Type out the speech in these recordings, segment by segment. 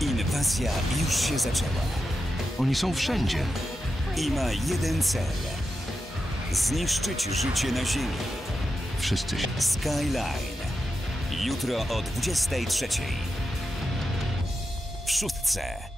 Inwazja już się zaczęła Oni są wszędzie. i ma jeden cel. Zniszczyć życie na Ziemi. Wszyscy się. Skyline. Jutro o 23. W szóstce.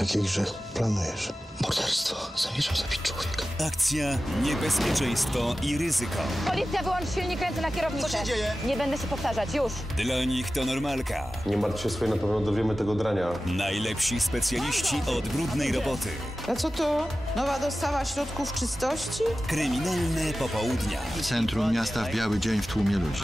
Jaki grzech planujesz? Morderstwo. Zamierzam zabić człowieka. Akcja, niebezpieczeństwo i ryzyko. Policja, wyłącz silnik, ręce na kierownicę. Co się dzieje? Nie będę się powtarzać, już. Dla nich to normalka. Nie martw się swoje, na pewno dowiemy tego drania. Najlepsi specjaliści od brudnej roboty. A co to? Nowa dostawa środków czystości? Kryminalne popołudnia. Centrum miasta w biały dzień w tłumie ludzi.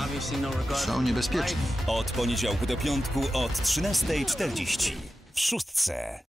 Są niebezpieczni. Od poniedziałku do piątku od 13.40. W szóstce.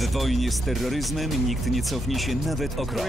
W wojnie z terroryzmem nikt nie cofnie się nawet o krok.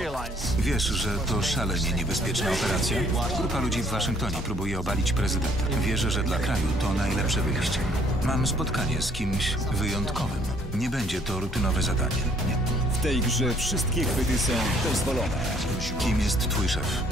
Wiesz, że to szalenie niebezpieczna operacja? Grupa ludzi w Waszyngtonie próbuje obalić prezydenta. Wierzę, że dla kraju to najlepsze wyjście. Mam spotkanie z kimś wyjątkowym. Nie będzie to rutynowe zadanie. Nie. W tej grze wszystkie chwyty są dozwolone. Kim jest twój szef?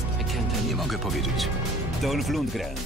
Nie mogę powiedzieć. Dolph Lundgren.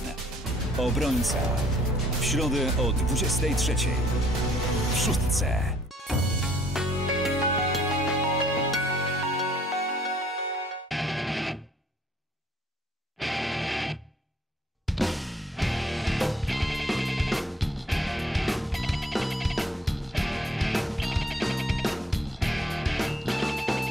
Obrońca. W środę o 23.00. W szóstce.